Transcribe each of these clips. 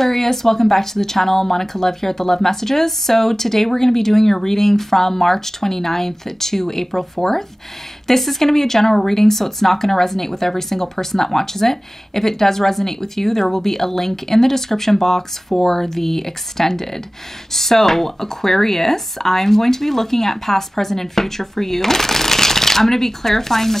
Aquarius, welcome back to the channel. Monica Luve here at the Love Messages. So today we're going to be doing your reading from March 29th to April 4th. This is going to be a general reading, so it's not going to resonate with every single person that watches it. If it does resonate with you, there will be a link in the description box for the extended. So Aquarius, I'm going to be looking at past, present, and future for you. I'm going to be clarifying the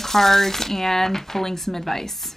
cards and pulling some advice.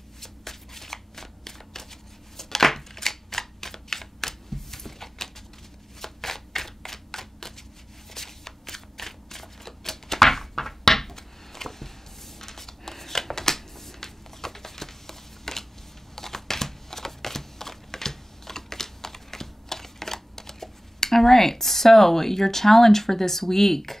All right, so your challenge for this week,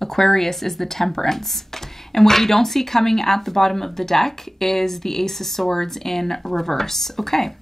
Aquarius, is the Temperance. And what you don't see coming at the bottom of the deck is the Ace of Swords in reverse. Okay,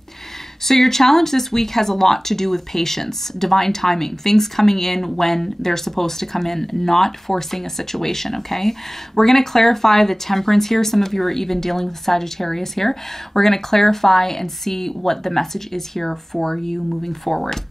so your challenge this week has a lot to do with patience, divine timing, things coming in when they're supposed to come in, not forcing a situation, okay? We're going to clarify the temperance here. Some of you are even dealing with Sagittarius here. We're going to clarify and see what the message is here for you moving forward.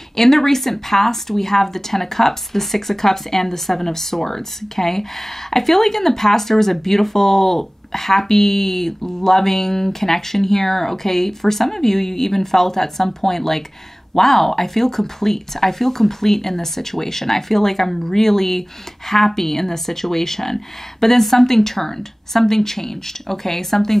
In the recent past, we have the 10 of cups, the 6 of cups, and the 7 of swords, okay? I feel like in the past there was a beautiful happy, loving connection here. Okay, for some of you, you even felt at some point like, wow, I feel complete. I feel complete in this situation. I feel like I'm really happy in this situation. But then something turned, something changed. Okay, something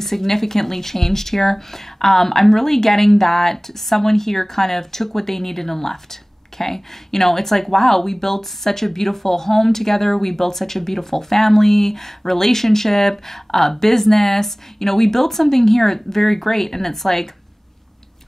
significantly changed here. Um, I'm really getting that someone here kind of took what they needed and left okay you know it's like wow we built such a beautiful home together we built such a beautiful family relationship uh, business you know we built something here very great and it's like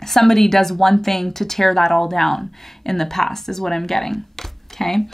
somebody does one thing to tear that all down in the past is what i'm getting okay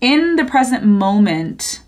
in the present moment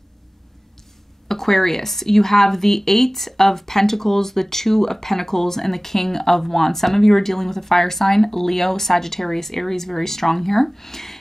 Aquarius. You have the Eight of Pentacles, the Two of Pentacles, and the King of Wands. Some of you are dealing with a fire sign. Leo, Sagittarius, Aries, very strong here.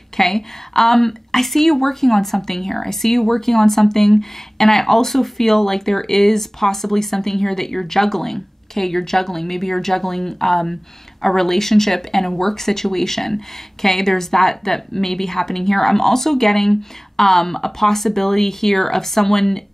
Okay. Um, I see you working on something here. I see you working on something. And I also feel like there is possibly something here that you're juggling. Okay. You're juggling. Maybe you're juggling um, a relationship and a work situation. Okay. There's that that may be happening here. I'm also getting um, a possibility here of someone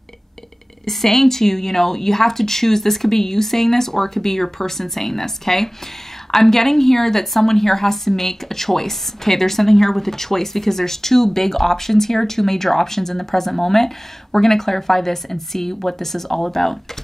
saying to you, you know, you have to choose. This could be you saying this or it could be your person saying this, okay? I'm getting here that someone here has to make a choice. Okay, there's something here with a choice because there's two big options here, two major options in the present moment. We're going to clarify this and see what this is all about.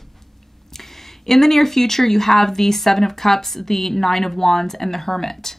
In the near future, you have the Seven of Cups, the Nine of Wands, and the Hermit.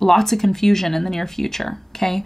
Lots of confusion in the near future, okay?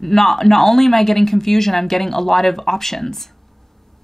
Not, not only am I getting confusion, I'm getting a lot of options.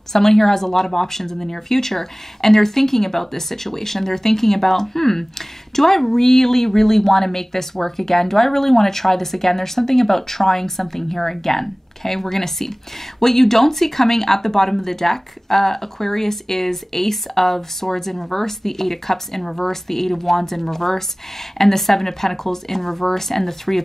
Someone here has a lot of options in the near future and they're thinking about this situation. They're thinking about, hmm, do I really, really want to make this work again? Do I really want to try this again? There's something about trying something here again. Okay, we're going to see. What you don't see coming at the bottom of the deck, uh, Aquarius, is Ace of Swords in reverse, the Eight of Cups in reverse, the Eight of Wands in reverse, and the Seven of Pentacles in reverse, and the Three of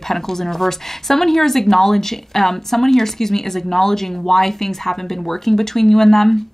Pentacles in reverse. Someone here is acknowledging, um, someone here, excuse me, is acknowledging why things haven't been working between you and them.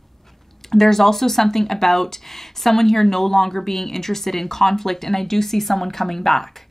There's also something about someone here no longer being interested in conflict, and I do see someone coming back.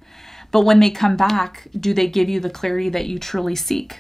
But when they come back, do they give you the clarity that you truly seek?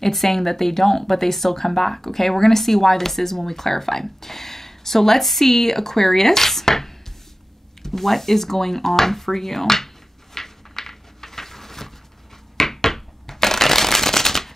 It's saying that they don't, but they still come back. Okay, we're going to see why this is when we clarify. So let's see, Aquarius, what is going on for you?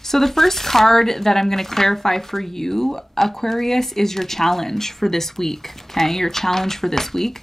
So the first card that I'm going to clarify for you, Aquarius, is your challenge for this week. Okay, your challenge for this week,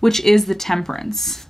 which is the temperance.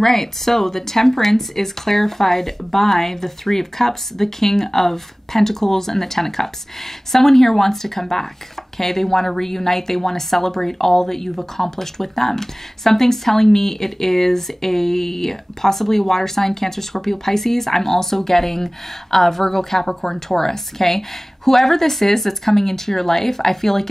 Right, so the temperance is clarified by the Three of Cups, the King of Pentacles, and the Ten of Cups. Someone here wants to come back. Okay, they want to reunite, they want to celebrate all that you've accomplished with them. Something's telling me it is a possibly a water sign, Cancer, Scorpio, Pisces. I'm also getting uh, Virgo, Capricorn, Taurus. Okay, whoever this is that's coming into your life, I feel like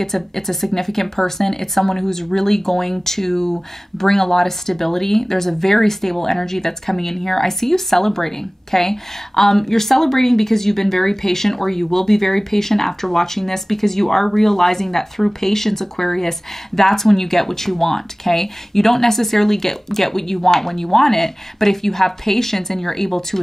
it's a it's a significant person. It's someone who's really going to bring a lot of stability. There's a very stable energy that's coming in here. I see you celebrating. Okay, um, you're celebrating because you've been very patient, or you will be very patient after watching this because you are realizing that through patience, Aquarius, that's when you get what you want. Okay, you don't necessarily get get what you want when you want it, but if you have patience and you're able to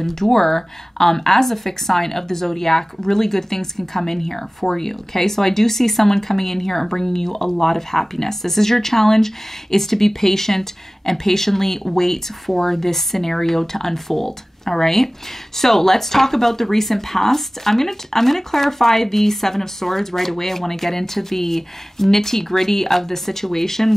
endure, um, as a fixed sign of the zodiac, really good things can come come in here for you. Okay, so I do see someone coming in here and bringing you a lot of happiness. This is your challenge is to be patient and patiently wait for this scenario to unfold. All right. So let's talk about the recent past. I'm going to I'm going to clarify the 7 of swords right away. I want to get into the nitty-gritty of the situation.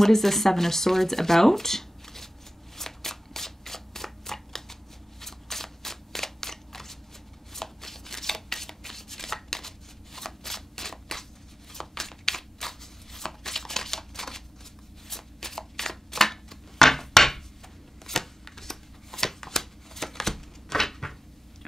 What is the 7 of swords about?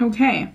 Okay.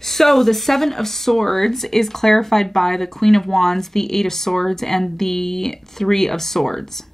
So the Seven of Swords is clarified by the Queen of Wands, the Eight of Swords, and the Three of Swords.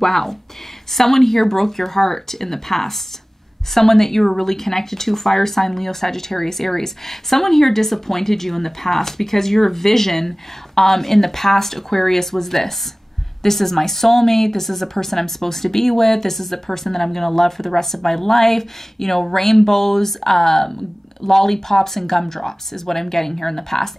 Wow. Someone here broke your heart in the past. Someone that you were really connected to, fire sign, Leo, Sagittarius, Aries. Someone here disappointed you in the past because your vision um, in the past, Aquarius, was this this is my soulmate. This is a person I'm supposed to be with. This is the person that I'm going to love for the rest of my life. You know, rainbows, um, lollipops, and gumdrops is what I'm getting here in the past.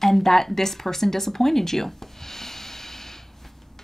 And that this person disappointed you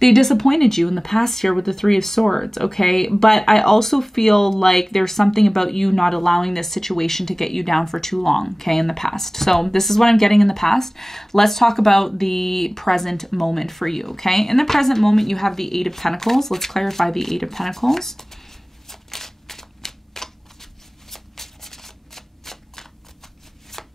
they disappointed you in the past here with the Three of Swords, okay? But I also feel like there's something about you not allowing this situation to get you down for too long, okay, in the past. So this is what I'm getting in the past. Let's talk about the present moment for you, okay? In the present moment, you have the Eight of Pentacles. Let's clarify the Eight of Pentacles.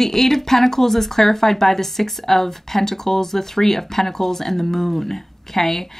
The Eight of Pentacles is clarified by the Six of Pentacles, the Three of Pentacles, and the Moon. Okay.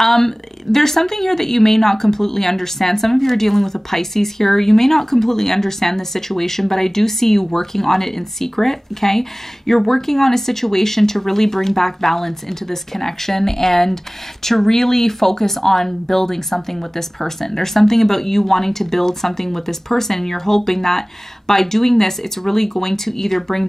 Um, there's something here that you may not completely understand. Some of you are dealing with a Pisces here. You may not completely understand the situation, but I do see you working on it in secret, okay? You're working on a situation to really bring back balance into this connection and to really focus on building something with this person. There's something about you wanting to build something with this person, and you're hoping that by doing this, it's really going to either bring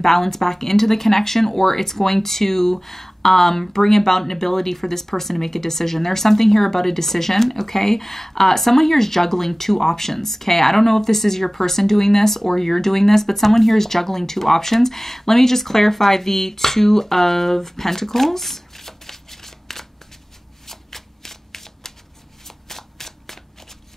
balance back into the connection or it's going to um, bring about an ability for this person to make a decision. There's something here about a decision, okay? Uh, someone here is juggling two options, okay? I don't know if this is your person doing this or you're doing this, but someone here is juggling two options. Let me just clarify the Two of Pentacles.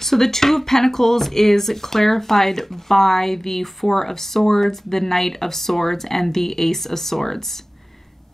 So the Two of Pentacles is clarified by the Four of Swords, the Knight of Swords, and the Ace of Swords.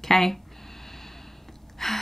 Okay?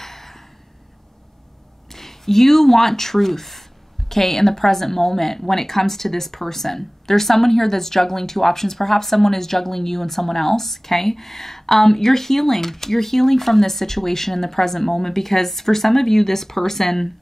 You want truth, okay, in the present moment when it comes to this person. There's someone here that's juggling two options. Perhaps someone is juggling you and someone else, okay? Um, you're healing. You're healing from this situation in the present moment because for some of you, this person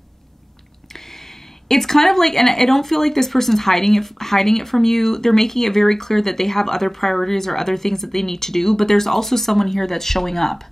it's kind of like and i don't feel like this person's hiding it hiding it from you. They're making it very clear that they have other priorities or other things that they need to do but there's also someone here that's showing up.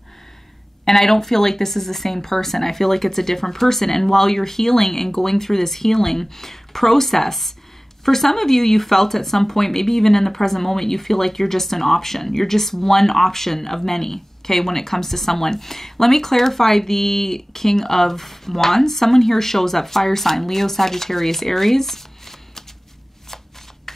And i don't feel like this is the same person. I feel like it's a different person. And while you're healing and going through this healing process for some of you you felt at some point maybe even in the present moment you feel like you're just an option. You're just one option of many okay, when it comes to someone. Let me clarify the King of Wands. Someone here shows up, fire sign, Leo, Sagittarius, Aries.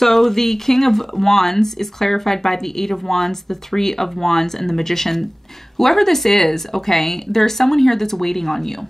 So the King of Wands is clarified by the Eight of Wands, the Three of Wands, and the Magician. Whoever this is, okay, there's someone here that's waiting on you.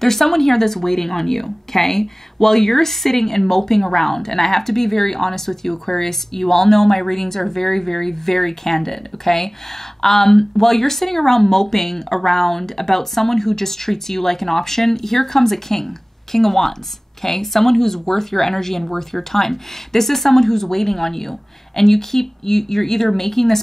There's someone here that's waiting on you, okay? While you're sitting and moping around, and I have to be very honest with you, Aquarius, you all know my readings are very, very, very candid, okay? Um, while you're sitting around moping around about someone who just treats you like an option, here comes a king, King of Wands, okay? Someone who's worth your energy and worth your time. This is someone who's waiting on you and you keep you you're either making this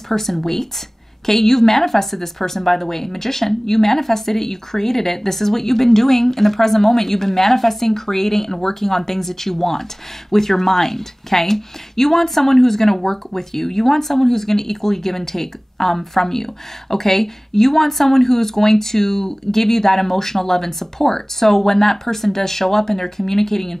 person wait Okay, you've manifested this person, by the way, magician. You manifested it, you created it. This is what you've been doing in the present moment. You've been manifesting, creating, and working on things that you want with your mind. Okay, you want someone who's going to work with you. You want someone who's going to equally give and take um, from you. Okay, you want someone who's going to give you that emotional love and support. So when that person does show up and they're communicating and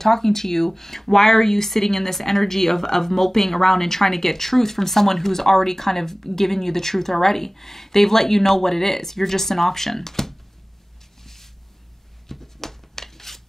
talking to you, why are you sitting in this energy of, of moping around and trying to get truth from someone who's already kind of given you the truth already? already. They've let you know what it is. You're just an option.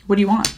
What do you want?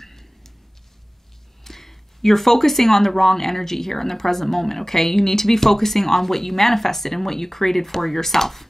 You're focusing on the wrong energy here in the present moment, okay? You need to be focusing on what you manifested and what you created for yourself.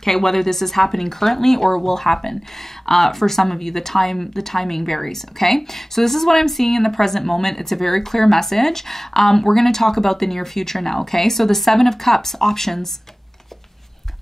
Okay, whether this is happening currently or will happen uh, for some of you, the time the timing varies. Okay, so this is what I'm seeing in the present moment. It's a very clear message. Um, we're going to talk about the near future now. Okay, so the Seven of Cups options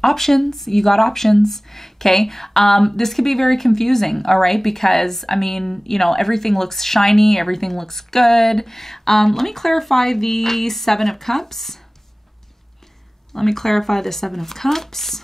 options you got options okay? Um, this could be very confusing all right? Because i mean you know everything looks shiny everything looks good. Um, let me clarify the seven of cups. Let me clarify the seven of cups.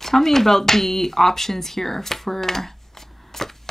Tell me about the options here for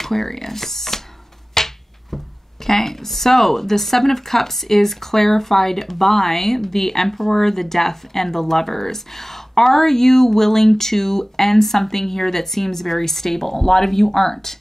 Aquarius. Okay, so the Seven of Cups is clarified by the Emperor, the Death, and the Lovers. Are you willing to end something here that seems very stable? A lot of you aren't.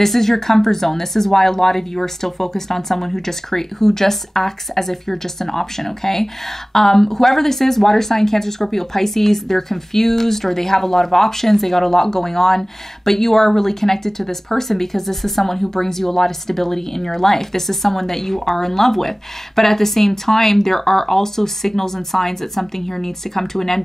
This is your comfort zone. This is why a lot of you are still focused on someone who just create who just acts as if you're just an option, okay? Um, whoever this is, water sign, Cancer, Scorpio, Pisces, they're confused or they have a lot of options, they got a lot going on, but you are really connected to this person because this is someone who brings you a lot of stability in your life. This is someone that you are in love with. But at the same time, there are also signals and signs that something here needs to come to an end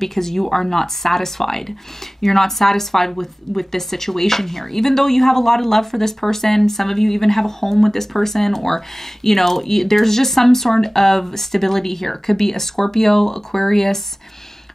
because you are not satisfied. You're not satisfied with with this situation here. Even though you have a lot of love for this this person. Some of you even have a home with this person, or, you know, there's just some sort of stability here. It could be a Scorpio, Aquarius,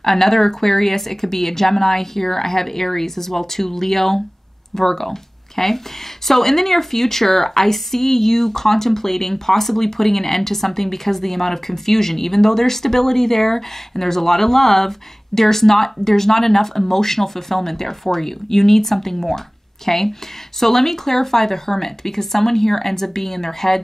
another Aquarius. It could be a Gemini here. I have Aries as well, too, Leo, Virgo. Okay, so in the near future, I see you contemplating possibly putting an end to something because the amount of confusion. Even though there's stability there and there's a lot of love, there's not there's not enough emotional fulfillment there for you. You need something more. Okay, so let me clarify the hermit because someone here ends up being in their head.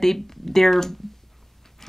They they're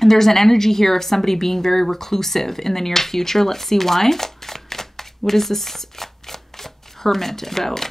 and there's an energy here of somebody being very reclusive in the near future. Let's see why. What is this hermit about?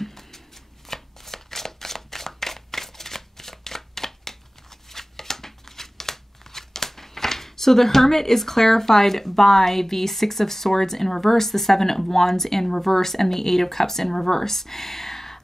So the Hermit is clarified by the Six of Swords in reverse, the Seven of Wands in reverse, and the Eight of Cups in reverse.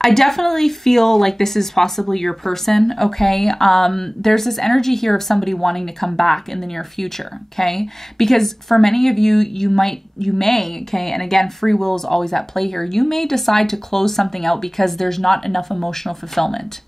I definitely feel like this is possibly your person, okay? Um, there's this energy here of somebody wanting to come back in the near future, okay? Because for many of you, you might, you may, okay, and again, free will is always at play here. You may decide to close something out because there's not enough emotional fulfillment.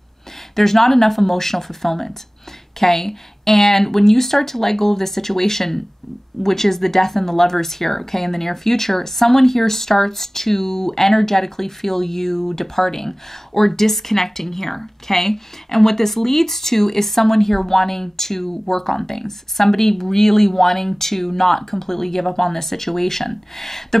There's not enough emotional fulfillment. Okay. And when you start to let go of this situation, which is the death and the lovers here, okay, in the near future, someone here starts to energetically feel you departing or disconnecting here, okay? And what this leads to is someone here wanting to work on things, somebody really wanting to not completely give up on this situation. The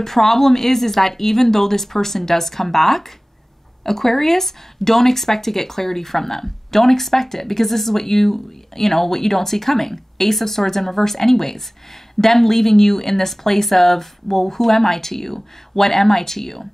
problem is, is that even though this person does come back, Aquarius, don't expect to get clarity from them. Don't expect it because this is what you, you know, what you don't see coming. Ace of Swords in reverse, anyways. Them leaving you in this place of, well, who am I to you? What am I to you?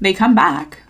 They come back.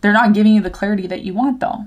They're not giving you the clarity that you want, though.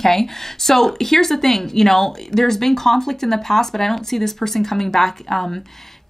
Okay. So here's the thing you know, there's been conflict in the past, but I don't see this person coming back um,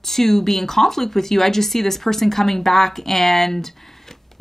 to be in conflict with you. I just see this person coming back and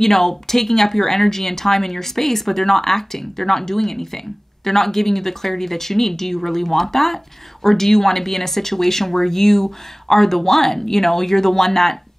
you know, taking up your energy and time and your space, but they're not acting. They're not doing anything. They're not giving you the clarity that you need. Do you really want that? Or do you want to be in a situation where you are the one, you know, you're the one that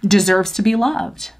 deserves to be loved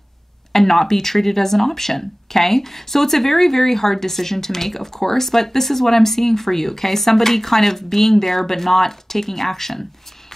and not be treated as an option? Okay. So it's a very, very hard decision to make, of course, but this is what I'm seeing for you. Okay. Somebody kind of being there, but not taking action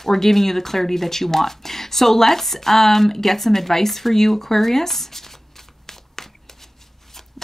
or giving you the clarity that you want. So let's um, get some advice for you, Aquarius.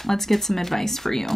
Let's get some advice for you.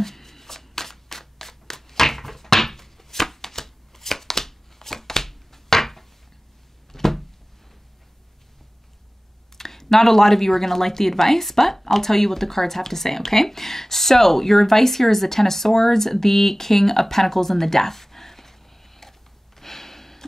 Not a lot of you are going to like the advice, but I'll tell you what the cards have to say, okay? So your advice here is the Ten of Swords, the King of Pentacles, and the Death.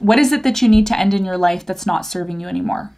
What is it that you need to end in your life that's not serving you anymore?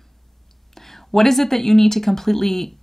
What is it that you need to completely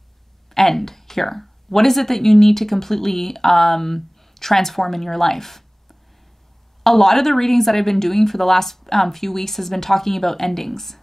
end here? What is it that you need to completely um, transform in your life? A lot of the readings that I've been doing for the last um, few weeks has been talking about endings.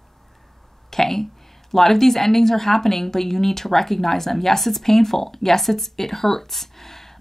Okay. A lot of these endings are happening, but you need to recognize them. Yes, it's painful. Yes, it's it hurts.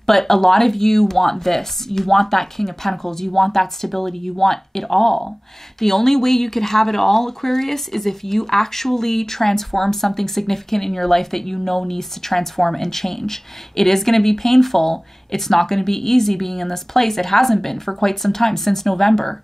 But a lot of you want this. You want that King of Pentacles. You want that stability. You want it all. The only way you could have it all, Aquarius, is if you actually transform something significant in your life that you know needs to transform and change. It is going to be painful. It's not going to be easy being in this place. It hasn't been for quite some time, since November.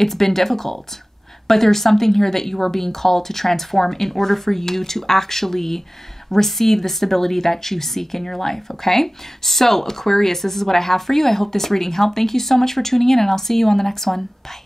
It's been difficult. But there's something here that you are being called to transform in order for you to actually receive the stability that you seek in your life. Okay. So, Aquarius, this is what I have for you. I hope this reading helped. Thank you so much for tuning in, and I'll see you on the next one. Bye.